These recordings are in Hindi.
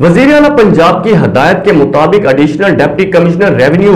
वज़ीर अला पंजाब की हदायत के मुताबिक additional deputy commissioner revenue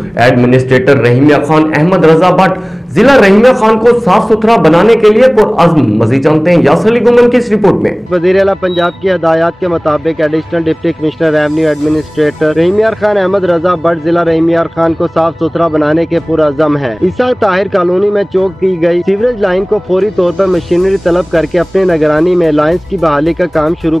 administrator Rahimyar Khan Ahmed Raza Bhatt जिला रहीमिया खान को साफ़ सुथरा बनाने के लिए पुरअज़म मजीद जानते हैं। यासर अली गुमन की इस रिपोर्ट में। वज़ीर अला पंजाब की हदायत के मुताबिक additional deputy commissioner revenue administrator Rahimyar Khan Ahmed Raza Bhatt जिला रहीमियार खान को साफ़ सुथरा बनाने के पुरअज़म है। ईसा ताहिर कॉलोनी में चौक की गई सीवरेज लाइन को फौरी तौर पर मशीनरी तलब करके अपनी निगरानी में लाइन्स की बहाली का काम शुरू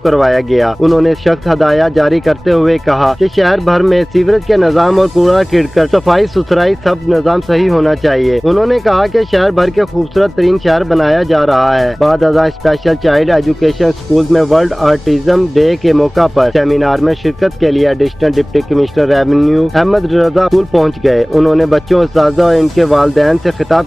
करवाया गया। उन्होंने सख्त हदायत जारी करते हुए कहा की शहर भर में सीवरेज के निज़ाम और कूड़ा किड़कर सफ़ाई सुथराई सब निज़ाम सही होना चाहिए। उन्होंने कहा कि शहर भर के खूबसूरत तरीन शहर बनाया जा रहा है। बाद अजा स्पेशल चाइल्ड एजुकेशन स्कूल में वर्ल्ड आर्टिज्म डे के मौका पर सेमिनार में शिरकत के लिए additional deputy commissioner revenue Ahmed Raza school पहुँच गए। उन्होंने बच्चों और इनके वालदेन से खिताब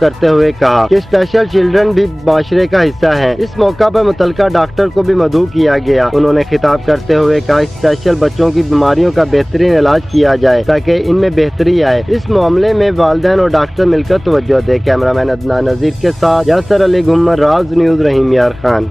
करते हुए कहा कि स्पेशल चिल्ड्रन भी माशरे का हिस्सा है। इस मौका पर मुतलका डॉक्टर को भी मधु किया गया। उन्होंने खिताब करते हुए कहा स्पेशल बच्चों की बीमारियों का बेहतरीन इलाज किया जाए ताकि इनमें बेहतरी आए। इस मामले में वालदेन और डॉक्टर मिलकर तवज्जो दे। कैमरामैन अदनान नजीर के साथ यासर अली घुमर राज न्यूज़ रहीम यार खान।